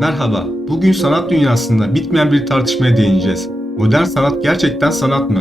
Merhaba, bugün sanat dünyasında bitmeyen bir tartışmaya değineceğiz. Modern sanat gerçekten sanat mı?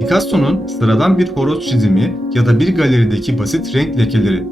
Picasso'nun sıradan bir horoz çizimi ya da bir galerideki basit renk lekeleri.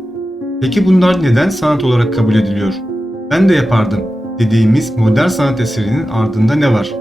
Peki bunlar neden sanat olarak kabul ediliyor? Ben de yapardım dediğimiz modern sanat eserinin ardında ne var?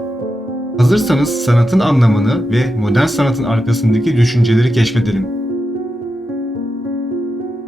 Hazırsanız sanatın anlamını ve modern sanatın arkasındaki düşünceleri keşfedelim.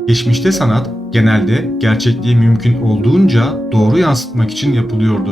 Geçmişte sanat genelde gerçekliği mümkün olduğunca doğru yansıtmak için yapılıyordu.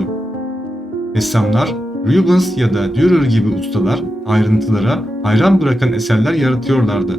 Ressamlar, Rubens ya da Dürer gibi ustalar ayrıntılara hayran bırakan eserler yaratıyorlardı.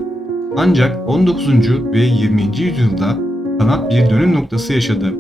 Ancak 19. ve 20. yüzyılda sanat bir dönüm noktası yaşadı.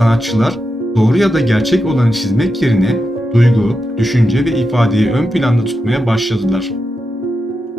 Sanatçılar doğru ya da gerçek olanı çizmek yerine duygu, düşünce ve ifadeyi ön planda tutmaya başladılar.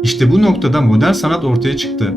İşte bu noktada modern sanat ortaya çıktı.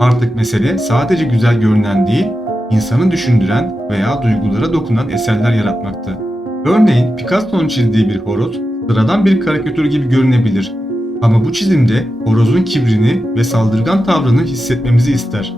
Artık mesele sadece güzel görünen değil, insanı düşündüren veya duygulara dokunan eserler yaratmaktı. Örneğin Picasso'nun çizdiği bir horoz sıradan bir karikatür gibi görünebilir. Ama bu çizimde horozun kibrini ve saldırgan tavrını hissetmemizi ister.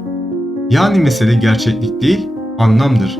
Yani mesele gerçeklik değil, anlamdır.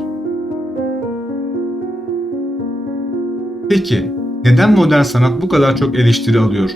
Peki, neden modern sanat bu kadar çok eleştiri alıyor?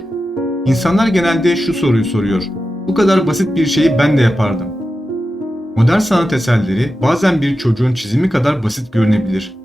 İnsanlar genelde şu soruyu soruyor. Bu kadar basit bir şeyi ben de yapardım. Modern sanat eserleri bazen bir çocuğun çizimi kadar basit görünebilir.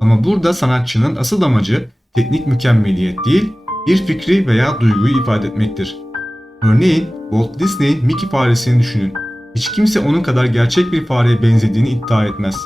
Ama burada sanatçının asıl amacı teknik mükemmeliyet değil, bir fikri veya duyguyu ifade etmektir. Örneğin Walt Disney Mickey faresini düşünün. Hiç kimse onun kadar gerçek bir fareye benzediğini iddia etmez.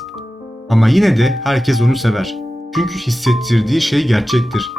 Ama yine de herkes onu sever. Çünkü hissettirdiği şey gerçektir.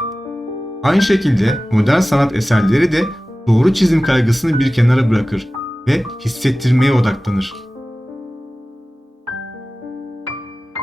Aynı şekilde modern sanat eserleri de doğru çizim kaygısını bir kenara bırakır ve hissettirmeye odaklanır.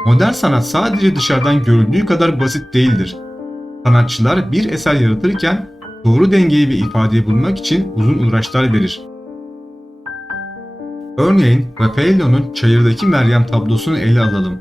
Modern sanat sadece dışarıdan görüldüğü kadar basit değildir. Sanatçılar bir eser yaratırken doğru dengeyi ve ifadeyi bulmak için uzun uğraşlar verir. Örneğin Raffaello'nun Çayır'daki Meryem tablosunu ele alalım.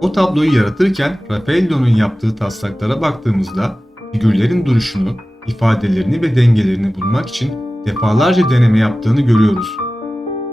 O tabloyu yaratırken Raffaello'nun yaptığı taslaklara baktığımızda figürlerin duruşunu, ifadelerini ve dengelerini bulmak için defalarca deneme yaptığını görüyoruz.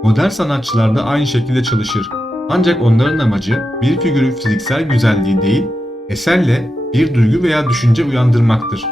Modern sanatçılar da aynı şekilde çalışır. Ancak onların amacı bir figürün fiziksel güzelliği değil, eserle bir duygu veya düşünce uyandırmaktır.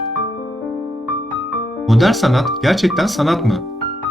Modern sanat gerçekten sanat mı?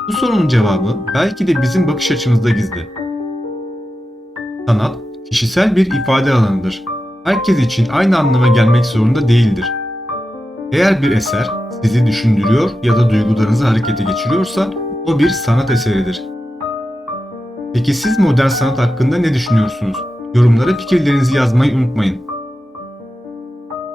Bu sorunun cevabı belki de bizim bakış açımızda gizli. Sanat, kişisel bir ifade alanıdır. Herkes için aynı anlama gelmek zorunda değildir. Eğer bir eser sizi düşündürüyor ya da duygularınızı harekete geçiriyorsa o bir sanat eseridir. Peki siz modern sanat hakkında ne düşünüyorsunuz? Yorumlara fikirlerinizi yazmayı unutmayın.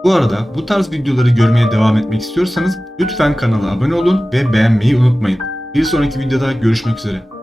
Bu arada bu tarz videoları görmeye devam etmek istiyorsanız lütfen kanala abone olun ve beğenmeyi unutmayın. Bir sonraki videoda görüşmek üzere.